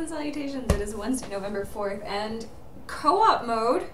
and salutations. It is Wednesday, November 4th, and co op mode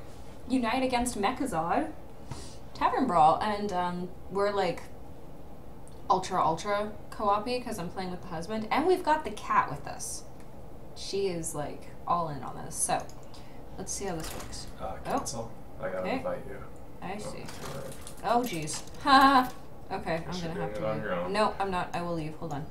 Unite against Mechazod Tavern Brawl. And um, we're like ultra, ultra co op because I'm playing with the husband. And we've got the cat with us. She is like all in on this. So let's see how this works. Uh, cancel. I gotta Okay. invite you. I Oh, see. Oh, jeez. Ha! Okay, I'm gonna have to leave. No, I'm not. I will leave. Hold on.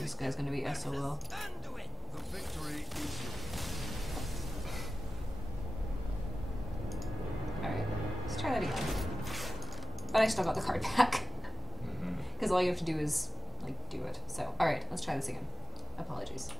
This guy's gonna be SOL. The victory is Alright, let's try that again. But I still got the card back. Mm-hmm. Because all you have to do is, like, do it. So, alright, let's try this again. Apologies.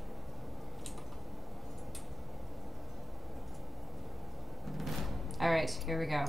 Alright, here we go.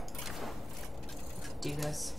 Do this.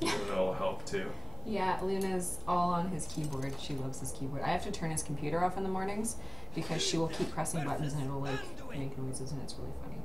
It'll help too. Yeah, Luna's all on his keyboard. She loves his keyboard. I have to turn his computer off in the mornings because she will keep pressing buttons and it'll, like, make noises and it's really funny.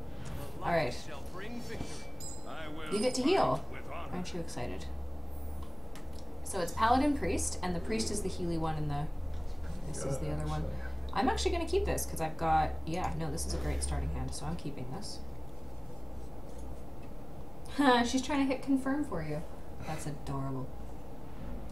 Alright, you get to heal. Aren't you excited? So it's Paladin Priest, and the Priest is the Healy one, and the this is the other one. I'm actually going to keep this because I've got yeah no this is a great starting hand, so I'm keeping this. She's trying to hit confirm for you. That's adorable.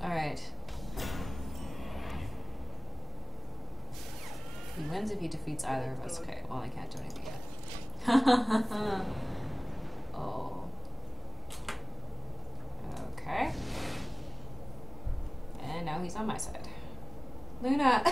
All right. He wins if he defeats either of us. Okay, well I can't do anything yet. oh. Okay. And now he's on my side. Luna!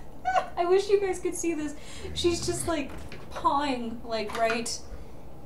I wish you guys could see this. She's just like pawing, like right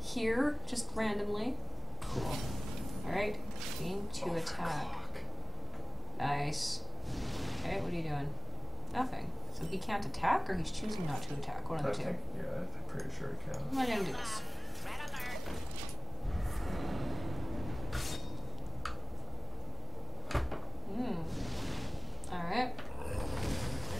here, just randomly. Cool. Alright, gain to Oh, attack. Nice. Okay, what are you doing? Nothing. So he can't attack, or he's choosing not to attack. One of the two. think, yeah, I'm pretty sure he can. I'm gonna do this. Hmm. Alright.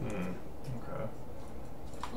Hmm. Okay.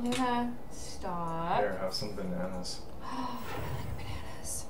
Luna, stop. Here, have some bananas. Oh, I like bananas.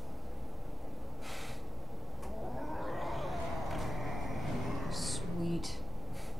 Sweet.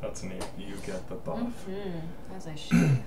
That's neat. You get the buff. Mm-hmm. As I should.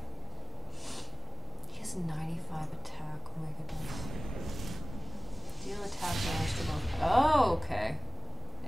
he has 95 attack. Oh my goodness. Deal attack damage to both. Oh, okay.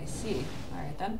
I see. Alright then.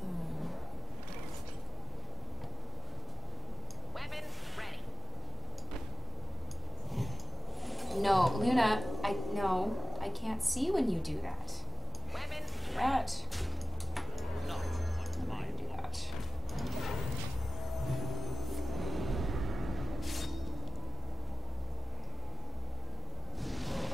Hmm. Weapons ready. No, Luna, I no, I can't see when you do that. That. I'm not gonna do that.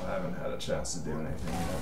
I haven't had a chance to do anything yet.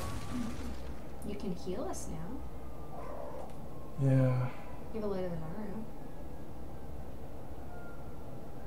You can heal us now. Yeah. You have a lighter than Aru.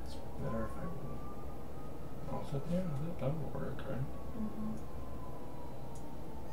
It's better if I. Also, yeah, that, that will work, right? Mm-hmm.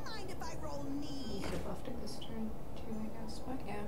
Mind if I roll You knee? could have buffed it this turn too, I guess, but yeah.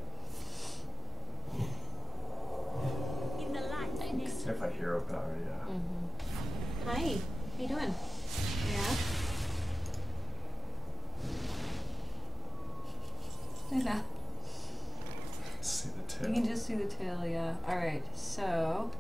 In the light. Thanks. If I hero power, yeah. Mm-hmm. Hi. How you doing? Yeah. Luna. See the tail. You can just see the tail, yeah. Alright, so.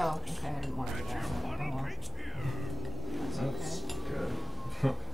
Oh, okay, I didn't want to do that. Oh, well. That's That's okay. good.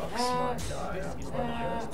Uh, smart guy. I'm Uh,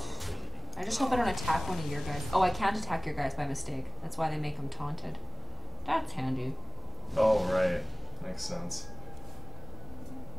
I just hope I don't attack one of your guys. Oh, I can't attack your guys by mistake. That's why they make them taunted. That's handy. Oh, right. Makes sense.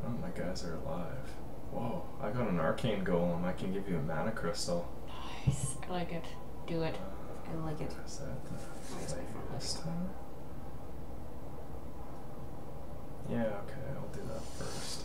Oh, my guys are alive. Whoa, I got an arcane golem. I can give you a mana crystal. Nice. I like it. Do it. I like it. Is that the Where's my thing phone? this time? Yeah, okay, I'll do that first.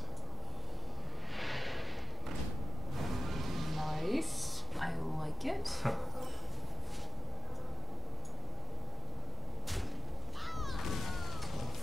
Nice. I like it.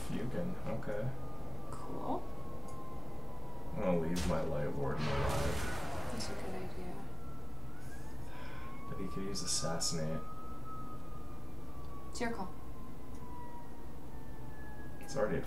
Feugen, okay. Cool. I'm gonna leave my light warden alive. That's a good idea. But he could use assassinate. It's your call. It's already at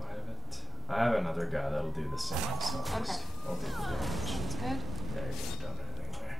five it. I have another guy that'll do the same, so I'll, Okay. just, I'll do the damage. That's good. Yeah, you could have done anything there.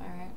Alright.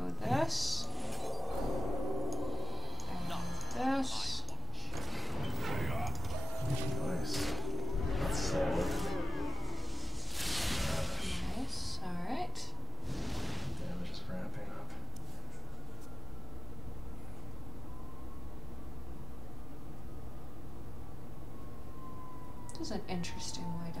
Is an interesting way to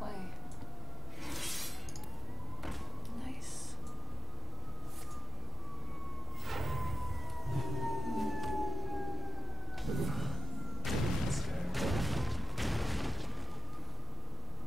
play. Nice.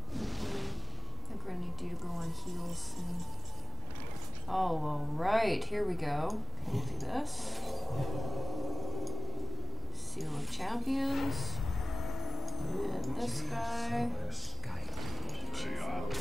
I think we're gonna need you to go on heals. Oh, alright, here we go. We'll do this. Seal of Champions. And this guy. Nice.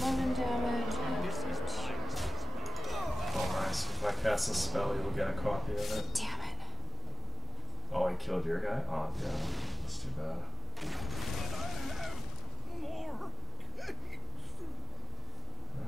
11 damage. Oh, nice. If I cast a spell, you'll get a copy of it. damn it. Oh, he killed your guy? Oh, yeah. That's too bad. More. Uh,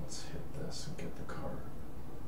let's hit this and get the card.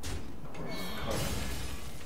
Get the card.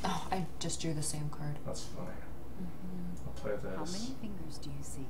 Oh, I just drew the same card. That's fine. Mm-hmm. I'll play this. How many fingers do you see?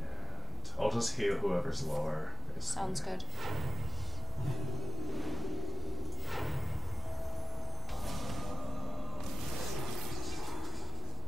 And I'll just heal whoever's lower. basically. Sounds good.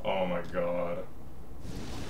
Oh my god.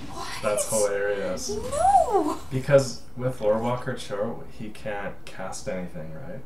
What? That's hilarious. No! Because with Lorewalker Cho, he can't cast anything, right?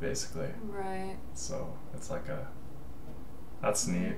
Basically. Right. So it's like a. That's neat.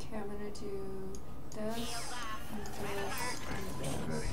Okay, I'm gonna do this and this and this.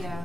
Yeah.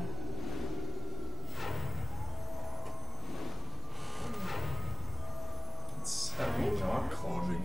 It's heavy, not duty.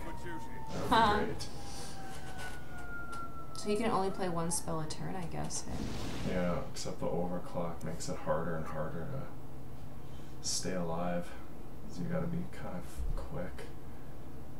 Huh. great. So you can only play one spell a turn, I guess. eh? Yeah, except the overclock makes it harder and harder to stay alive. So you gotta be kind of quick.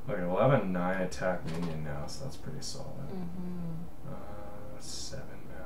Okay, well I have a 9 attack minion now, so that's pretty solid. Mm-hmm. Uh, 7 mana.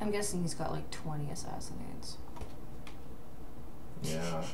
I'm guessing he's got like 20 assassinates. Yeah.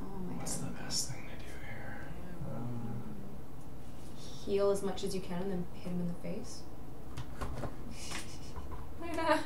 Oh my What's the best thing to do here? Um, Heal as much as you can and then hit him in the face. Yeah.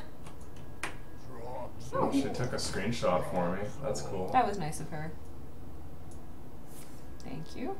Oh, she took a screenshot for me. That's cool. That was nice of her. Thank you.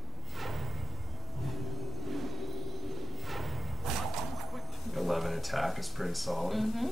11 attack is pretty solid. Mm-hmm.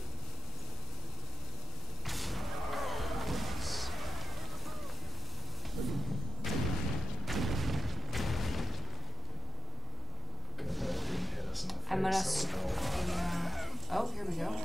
Good that it didn't hit us in the face. I'm gonna. so s- we know. yeah. Oh, here we go.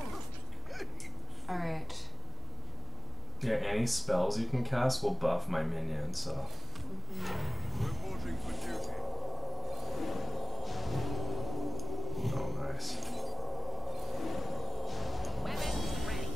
All right. Yeah, any spells you can cast will buff my minion, so. Reporting for duty. Oh, nice. Weapons ready.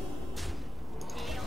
Heal.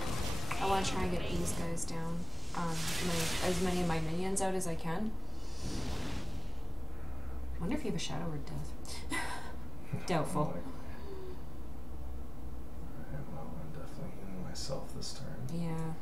I want to try and get these guys down. Um, my, as many of my minions out as I can. I wonder if you have a shadow word death. Doubtful. I'm like- Alright, well, I'm definitely healing myself this turn. Yeah.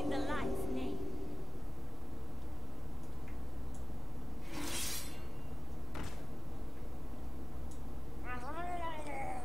In the light's name.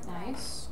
Nice.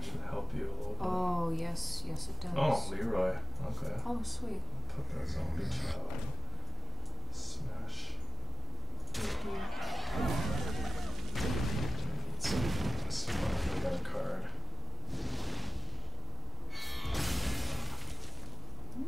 Should help you a little bit. Oh yes, yes it does. Oh, Leeroy. Okay. Oh sweet. Put that zombie chow.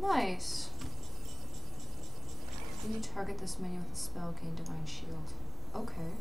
Nice. When you target this minion with a spell, gain divine shield. Okay.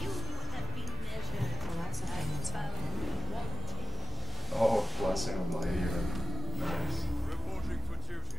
You have been measured. Well, that's a thing that's. Oh, blessing of might even. Nice. Reporting for duty.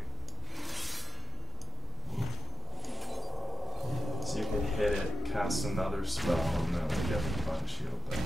hit it, cast another spell, and then we get the fun shield back.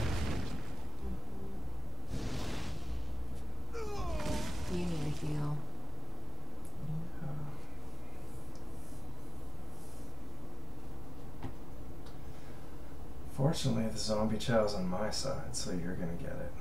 You need a heal. Fortunately, the zombie chow's on my side, so you're gonna get it.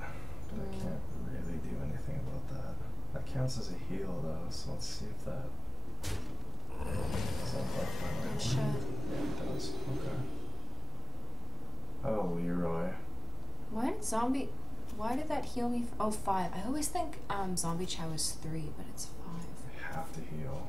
But I Mm. can't really do anything about that. That counts as a heal, though, so let's see if that. Does that buff my life? Yeah, it does. Okay. Oh, Leeroy. Why did zombie? Why did that heal me? F- oh, five. I always think um, zombie chow is three, but it's five. I have to heal.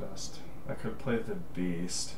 Best? I could play the Beast,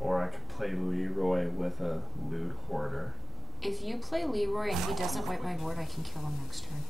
or I could play Leeroy with a Loot Hoarder. If you play Leeroy and he doesn't wipe my board, I can kill him next turn.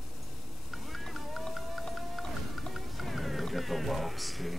We'll get the Whelps too.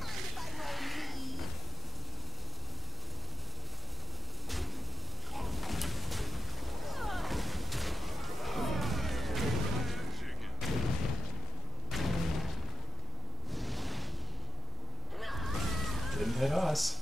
Hit us.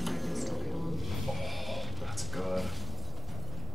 I can still kill him. Oh, that's good.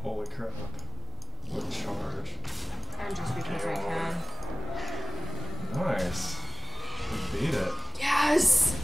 Holy crap. What charge. And just because I can. Nice. We beat it. Yes!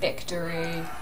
Victory.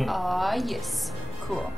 Ah, yes. Cool.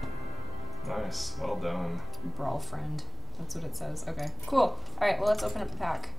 Nice. Well done. Brawl friend. That's what it says. Okay, cool. Alright, well, let's open up the pack.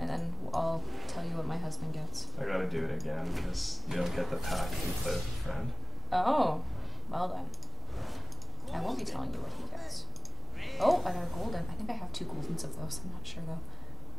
And then I'll tell you what my husband gets. I gotta do it again because you don't get the pack if you play with a friend. Oh, well then. I won't be telling you what he gets. Oh, I got a golden. I think I have two goldens of those. I'm not sure though.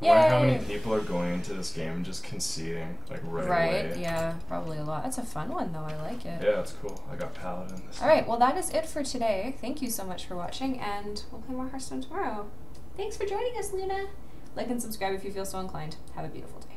I wonder how many people are going into this game and just conceding like right, Right, away. yeah, probably a lot. That's a fun one though. I like it. Yeah, it's cool. I got Paladin All right, well, that is it for today. Thank you so much for watching, and we'll play more Hearthstone tomorrow. Thanks for joining us, Luna. Like and subscribe if you feel so inclined. Have a beautiful day.